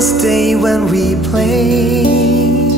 first day when we played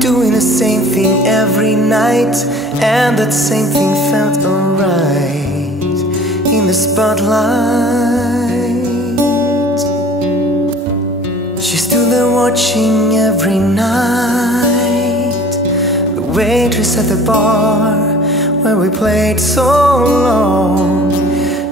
Doing the same thing every night And that same thing felt alright In the spotlight. She stood there watching every night. The waitress at the bar Where we played so long.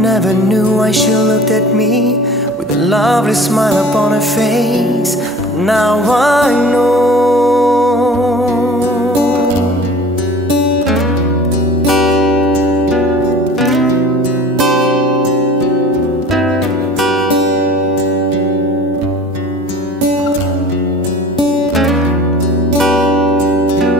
Never knew why she looked at me lovely smile upon her face. But now I know.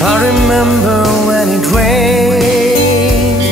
I remember when it rained.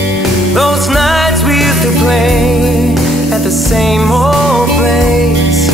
Those nights we used to play At the same old place.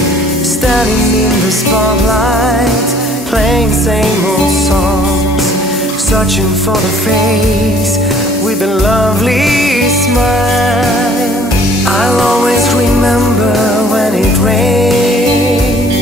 Standing in the spotlight Playing same old songs. Searching for the face With a lovely smile. I'll always remember when it rained.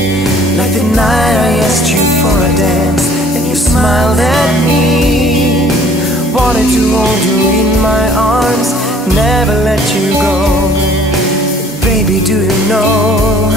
Like the night I asked you for a dance And you smiled at me Wanted to hold you in my arms Never let you go. Baby, do you know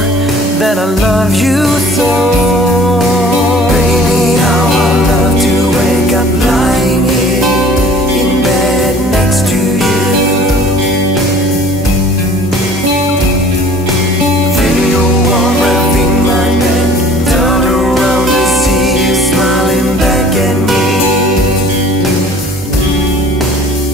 That I love you so